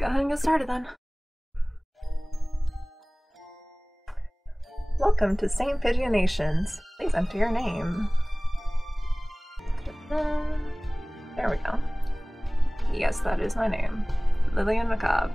go ahead and get started then. Welcome to St. Pigeonations. Please enter your name. There we go. Yes, that is my name. Lillian Macabre.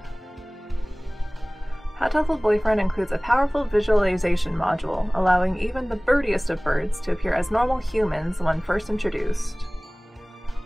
Hatoful Boyfriend includes a powerful visualization module, allowing even the birdiest of birds to appear as normal humans when first introduced.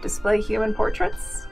Display human portraits?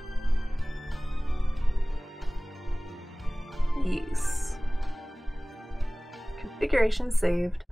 Configuration saved.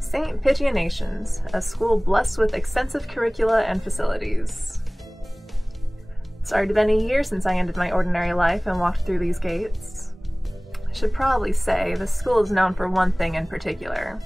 St. Pigeonations, a school blessed with extensive curricula and facilities. It's already been a year since I ended my ordinary life and walked through these gates. I should probably say the school is known for one thing in particular.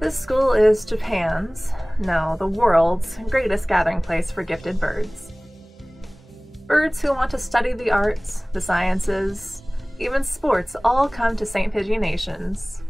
This school is Japan's, no, the world's, greatest gathering place for gifted birds. Birds who want to study the arts, the sciences, even sports all come to St. Pigeonations.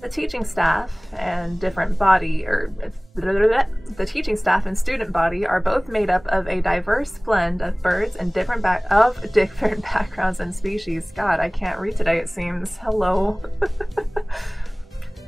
The teaching staff and different body, or the teaching staff and student body are both made up of a diverse blend of birds and different back of different backgrounds and species. God, I can't read today. It seems. Hello.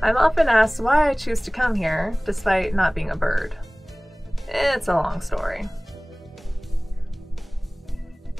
I'm often asked why I choose to come here, despite not being a bird. It's a long story.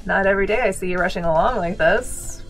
Not every day I see you rushing along like this.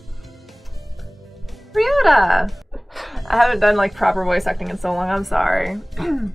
Ryota! I haven't done like proper voice acting in so long, I'm sorry.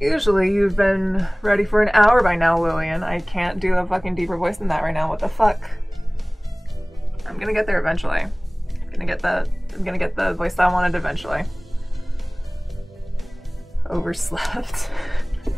Usually you've been ready for an hour by now, Lillian. I can't do a fucking deeper voice than that right now. What the fuck? I'm gonna get there eventually. I'm gonna get the I'm gonna get the voice that I wanted eventually. Overslept.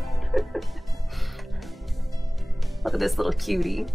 Look at this little cutie.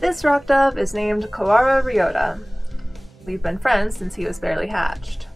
This rock dove is named Kawara Ryota. We've been friends since he was barely hatched.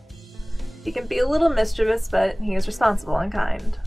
He can be a little mischievous, but he is responsible and kind.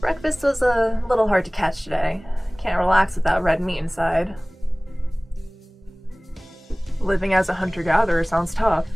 Breakfast was a little hard to catch today. Can't relax without red meat inside. Living as a hunter-gatherer sounds tough.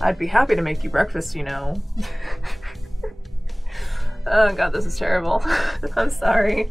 I'd be happy to make you breakfast, you know. oh god, this is terrible. I'm sorry.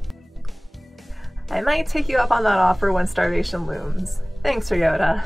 I might take you up on that offer when starvation looms. Thanks, Ryota.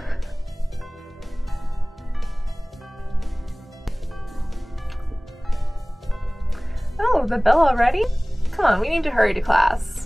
Oh, the bell already? Come on, we need to hurry to class.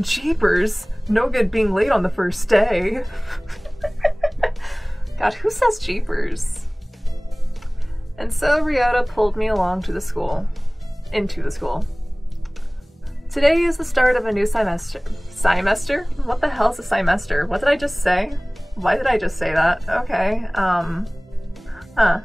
Jeepers! No good being late on the first day. God, who says jeepers? And so Ryota pulled me along to the school into the school. Today is the start of a new semester. Semester? What the hell is a semester? What did I just say? Why did I just say that? Okay, um, huh.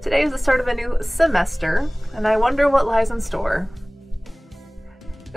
Today is the start of a new semester, and I wonder what lies in store.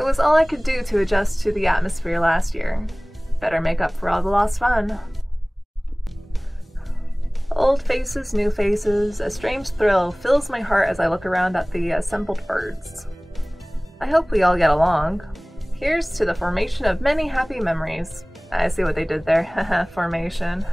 It was all I could do to adjust to the atmosphere last year. Better make up for all the lost fun. Old faces, new faces, a strange thrill fills my heart as I look around at the assembled birds. I hope we all get along. Here's to the formation of many happy memories. I see what they did there. Formation.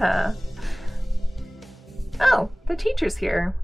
Oh, the teacher's here.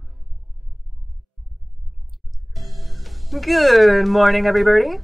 Good morning, everybody.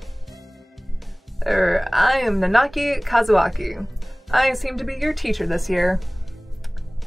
Er, I am Nanaki Kazuaki. I seem to be your teacher this year.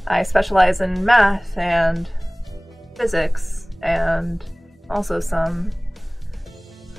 I specialize in math and physics and also some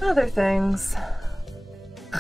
other things.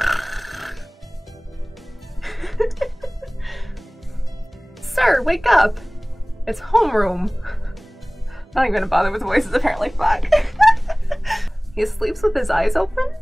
Sir, wake up! It's homeroom. Not even gonna bother with voices apparently, fuck. he sleeps with his eyes open?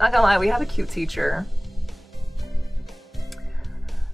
Not gonna lie, we have a cute teacher.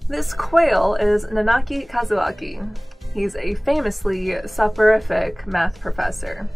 This quail is Nanaki Kazuaki. He's a famously soporific math professor.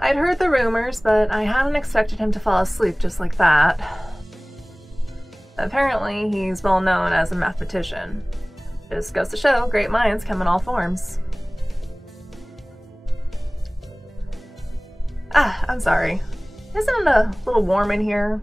I'd heard the rumors, but I hadn't expected him to fall asleep just like that. Apparently, he's well known as a mathematician. Just goes to show, great minds come in all forms. Ah, I'm sorry. Isn't it a little warm in here?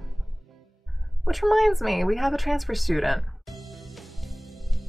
Which reminds me, we have a transfer student.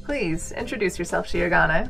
Please, introduce yourself, to Shirogane.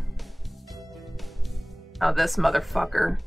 Oh, this motherfucker.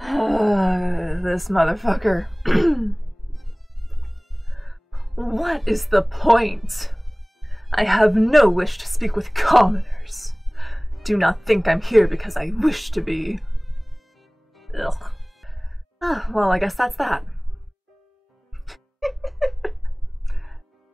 this motherfucker. what is the point? I have no wish to speak with commoners. Do not think I'm here because I wish to be. Ugh. Well, I guess that's that.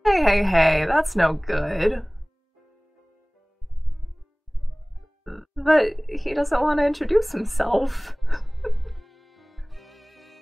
hey, hey, hey, that's no good. But he doesn't want to introduce himself.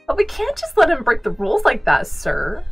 but we can't just let him break the rules like that, sir.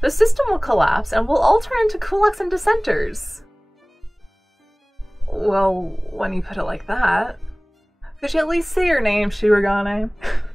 The system will collapse and we'll all turn into kulaks and dissenters. Well, when you put it like that, could you at least say your name, Shirogane?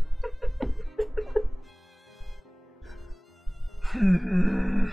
hmm.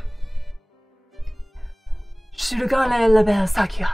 Shirogane Le Bel Sakuya.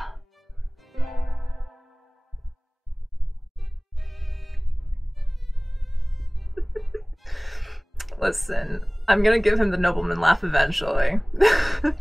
Listen, I'm gonna give him the nobleman laugh eventually.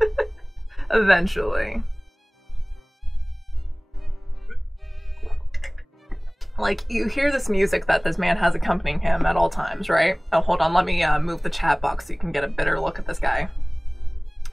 eventually. Like, you hear this music that this man has accompanying him at all times, right? Oh, hold on, let me uh, move the chat box so you can get a better look at this guy.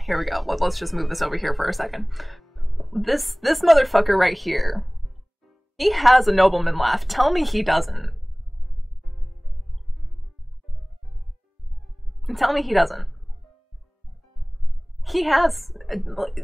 Here we go. Let, let's just move this over here for a second. This this motherfucker right here, he has a nobleman laugh. Tell me he doesn't. Tell me he doesn't. He has.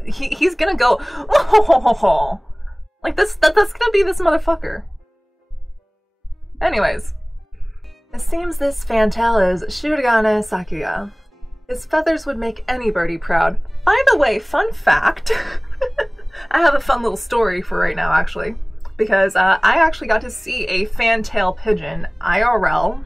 He he's gonna go. Oh, like this. That that's gonna be this motherfucker. Anyways, it seems this fantail is Shirogane Sakuya. His feathers would make any birdie proud. By the way, fun fact I have a fun little story for right now, actually, because uh, I actually got to see a fantail pigeon IRL.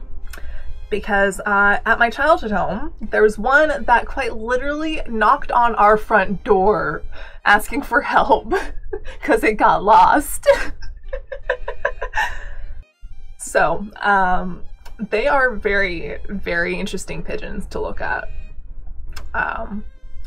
Because uh, at my childhood home, there was one that quite literally knocked on our front door asking for help because it got lost. So, um, they are very, very interesting pigeons to look at. Um,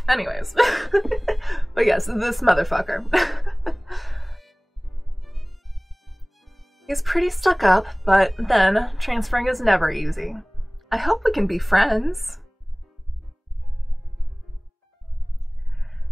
anyways. but yes, this motherfucker. He's pretty stuck up, but then transferring is never easy. I hope we can be friends.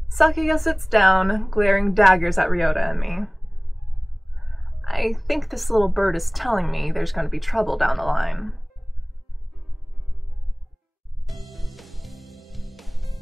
Sakuya sits down, glaring daggers at Ryota and me. I think this little bird is telling me there's going to be trouble down the line.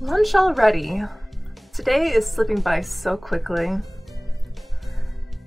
Lunch already. Today is slipping by so quickly.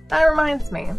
That reminds me,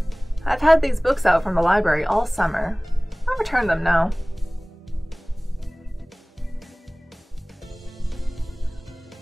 I've had these books out from the library all summer. I'll return them now.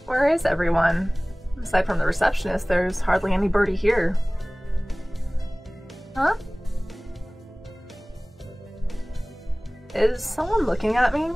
Where is everyone? Aside from the receptionist, there's hardly any birdie here. Huh? Is someone looking at me?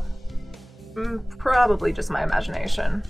Mm, probably just my imagination.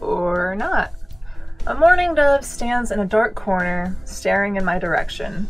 Or not. A mourning dove stands in a dark corner, staring in my direction.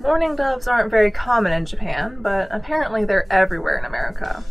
Mourning doves aren't very common in Japan, but apparently they're everywhere in America.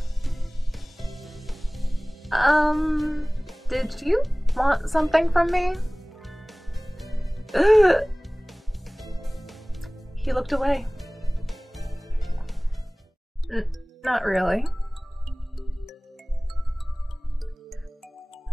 Um, did you want something from me? He looked away. N not really.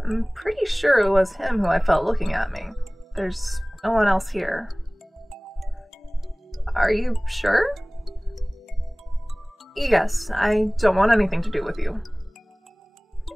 I'm pretty sure it was him who I felt looking at me. There's no one else here. Are you sure? Yes, I don't want anything to do with you.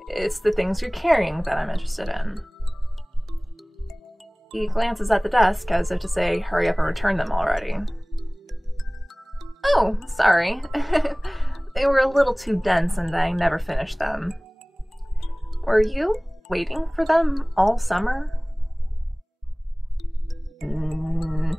It's the things you're carrying that I'm interested in. He glances at the desk as if to say, hurry up and return them already. Oh, sorry. they were a little too dense and I never finished them. Were you waiting for them all summer? Mm.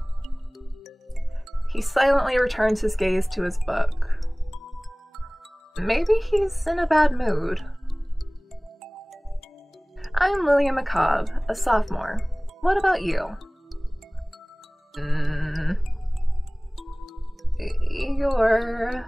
He silently returns his gaze to his book. Maybe he's in a bad mood. I'm Lillian Macabre, a sophomore. What about you? Mm. your...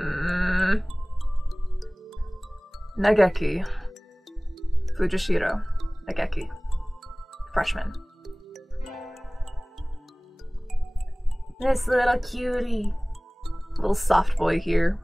Mm, Nageki. Fujishiro. Nageki. Freshman. This little cutie. Little soft boy here.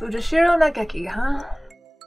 Fujishiro Nageki, huh?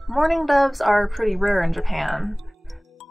Morning doves are pretty rare in Japan.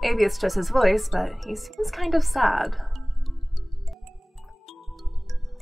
Maybe it's just his voice, but he seems kind of sad.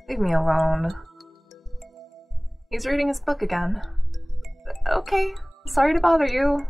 Leave me alone. He's reading his book again. Okay, sorry to bother you.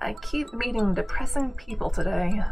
I keep meeting depressing people today.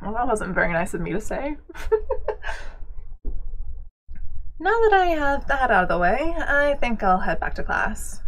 Well, that wasn't very nice of me to say. now that I have that out of the way, I think I'll head back to class.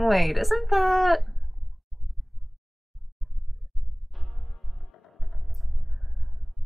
Wait, isn't that...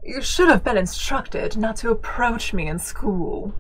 You should have been instructed not to approach me in school.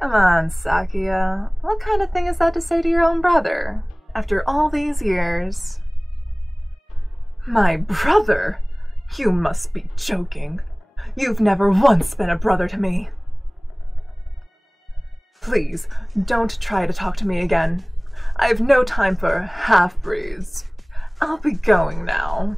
Come on, Sakuya. What kind of thing is that to say to your own brother? After all these years. My brother? You must be joking. You've never once been a brother to me. Please, don't try to talk to me again. I have no time for half-breeds. I'll be going now.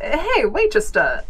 Hey, wait just a...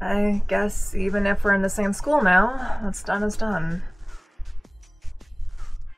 I guess even if we're in the same school now, what's done is done.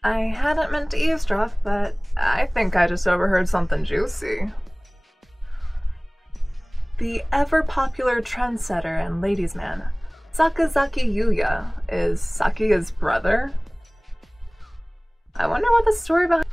I hadn't meant to eavesdrop, but I think I just overheard something juicy. The ever-popular trendsetter and ladies' man, Sakazaki Yuya, is Sakuya's brother? I wonder what the story behind-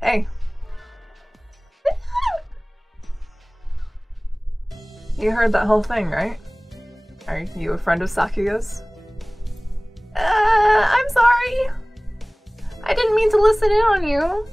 Hey. You heard that whole thing, right? Are you a friend of Sakuya's? Uh, I'm sorry. I didn't mean to listen in on you.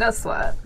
No sweat.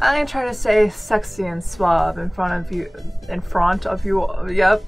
I try to stay sexy and suave in front of you. In front of you. Yep.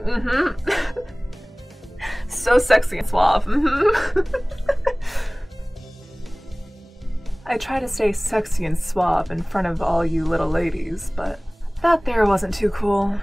Mm-hmm. so sexy and suave. Mm-hmm. I try to stay sexy and suave in front of all you little ladies, but that there wasn't too cool.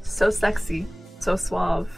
So sexy, so suave.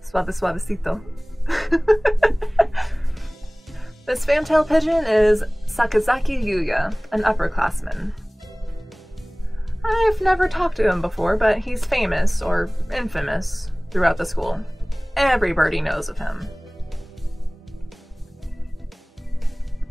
Suave suavecito. This fantail pigeon is Sakazaki Yuya, an upperclassman. I've never talked to him before, but he's famous, or infamous, throughout the school. Every birdie knows of him.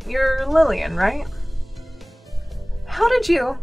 You're Lillian, right? How did you?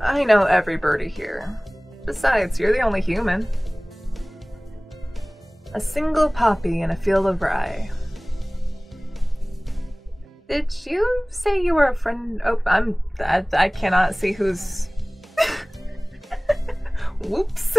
I know every birdie here. Besides, you're the only human. A single poppy in a field of rye. Did you say you were a friend? Oh, I'm. I, I cannot see who's. Whoops.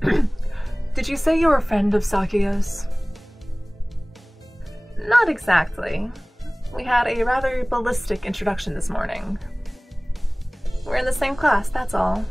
Did you say you were a friend of Sakuya's? Not exactly. We had a rather ballistic introduction this morning. We're in the same class, that's all.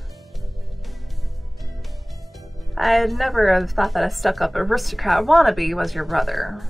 I'd never have thought that a stuck-up aristocrat wannabe was your brother.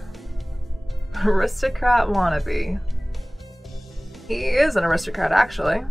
Aristocrat wannabe. He is an aristocrat, actually.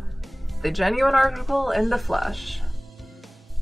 The genuine article in the flesh.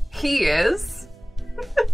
He is?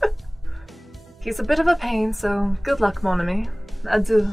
He's a bit of a pain, so good luck, mon ami. Adieu.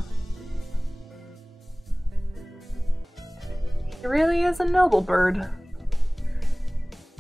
He really is a noble bird.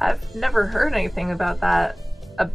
I've never heard anything about that. Uh,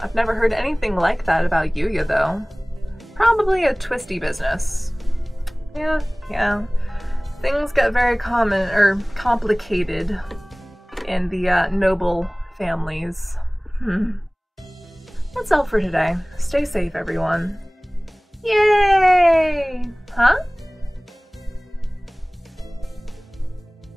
I've never heard anything like that about Yuya, though. Probably a twisty business. Yeah, yeah. Things get very common, or complicated in the uh, noble families. Hmm. That's all for today. Stay safe, everyone. Yay! Huh?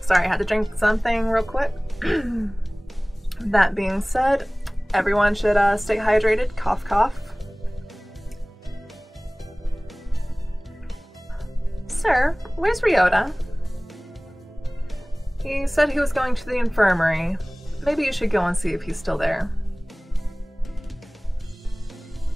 Sorry, I had to drink something real quick. that being said, everyone should uh, stay hydrated. Cough, cough. Sir, where's Ryota? He said he was going to the infirmary. Maybe you should go and see if he's still there.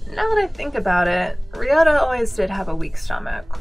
Now that I think about it, Ryota always did have a weak stomach.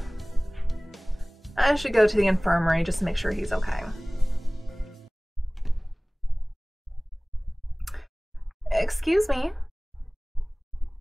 I should go to the infirmary just to make sure he's okay. Excuse me.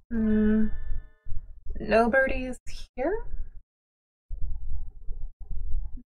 Hmm. Nobody's here?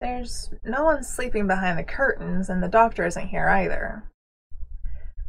There's no one sleeping behind the curtains, and the doctor isn't here either.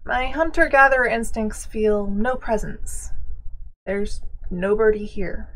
My hunter gatherer instincts feel no presence. There's nobody here.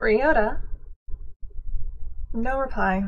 Ryota? No reply.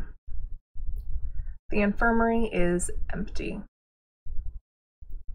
The infirmary is empty.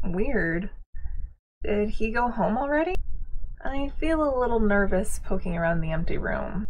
Weird. Did he go home already? I feel a little nervous poking around the empty room.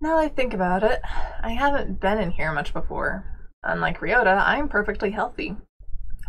Now I think about it, I haven't been in here much before. Unlike Ryota, I'm perfectly healthy.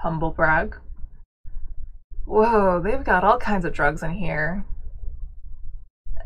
Humble brag. Whoa, they've got all kinds of drugs in here.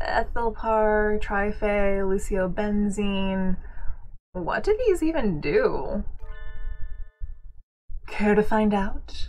Ethylpar, Trifay, Luciobenzene. What do these even do? Care to find out?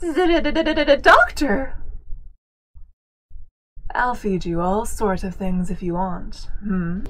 Doctor! I'll feed you all sorts of things if you want. Hmm?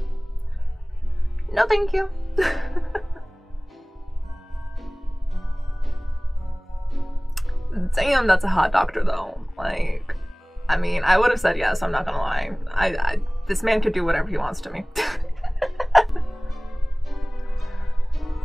No, thank you. Damn, that's a hot doctor, though. Like, I mean, I would have said yes, I'm not gonna lie. I, I This man could do whatever he wants to me.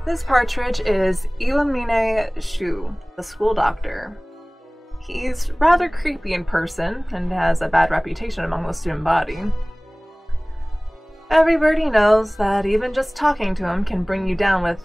this partridge is Iwamine Shu, the school doctor. He's rather creepy in person and has a bad reputation among the student body. Everybody knows that even just talking to him can bring you down with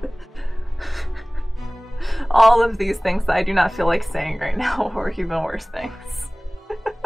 all of these things that I do not feel like saying right now, or even worse things.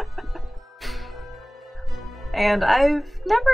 and I've never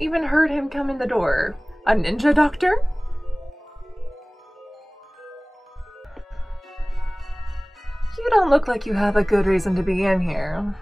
even heard him come in the door. A ninja doctor? You don't look like you have a good reason to be in here.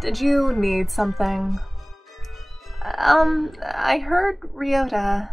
Did you need something? Um, I heard Ryota.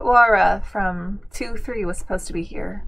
Kawara from 2-3 was supposed to be here.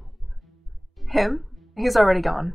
Him? He's already gone.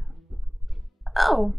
Oh.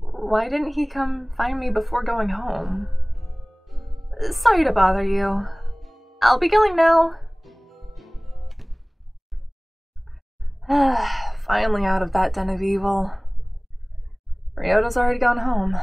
Why didn't he come find me before going home? Sorry to bother you. I'll be going now. Finally out of that den of evil. Ryota's already gone home.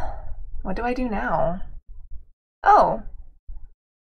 What do I do now? Oh.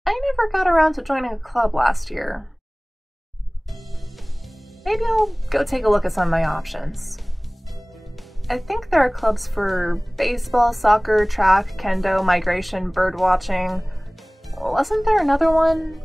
I never got around to joining a club last year. Maybe I'll go take a look at some of my options. I think there are clubs for baseball, soccer, track, kendo, migration, bird watching. Wasn't there another one?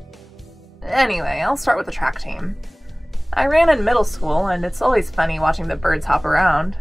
Anyway, I'll start with the track team. I ran in middle school, and it's always funny watching the birds hop around.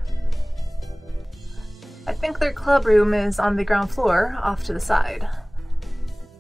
I think their club room is on the ground floor, off to the side.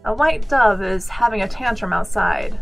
A white dove is having a tantrum outside.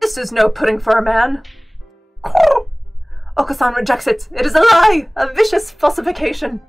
This is no pudding for a man. Okosan rejects it. It is a lie! A vicious falsification!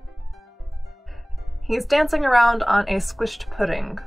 He's dancing around on a squished pudding.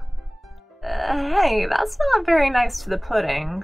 Uh, hey, that's not very nice to the pudding.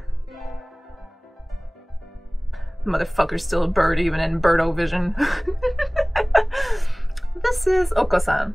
Motherfucker's still a bird even in birdo vision. this is Okosan.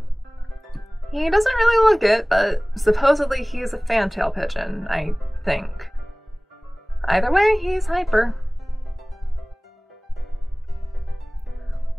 He doesn't really look it, but supposedly he's a fantail pigeon, I think. Either way, he's hyper.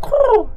Oh!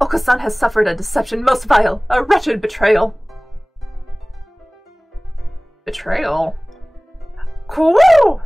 Okosan has suffered a deception most vile, a wretched betrayal. Betrayal? Cool!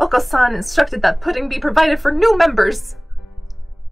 Okosan instructed that pudding be provided for new members.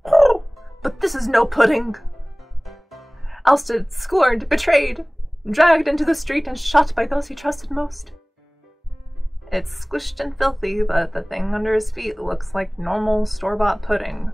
Oh, but this is no pudding. Ousted, scorned, betrayed, dragged into the street and shot by those he trusted most. It's squished and filthy, but the thing under his feet looks like normal store-bought pudding.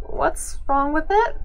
What's wrong with it?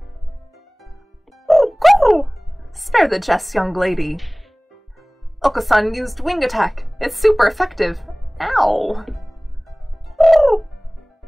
Oh, go! Spare the jest, young lady. Okosan used wing attack. It's super effective. Ow. Oh.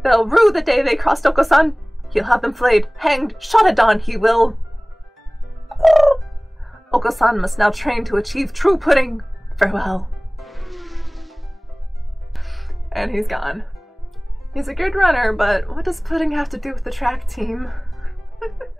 They'll rue the day they crossed Okosan. He'll have them flayed, hanged, shot at dawn, he will. Oko-san must now train to achieve true pudding. Farewell. And he's gone. He's a good runner, but what does pudding have to do with the track team?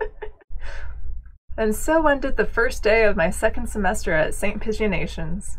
and so ended the first day of my second semester at St. Pigeonations.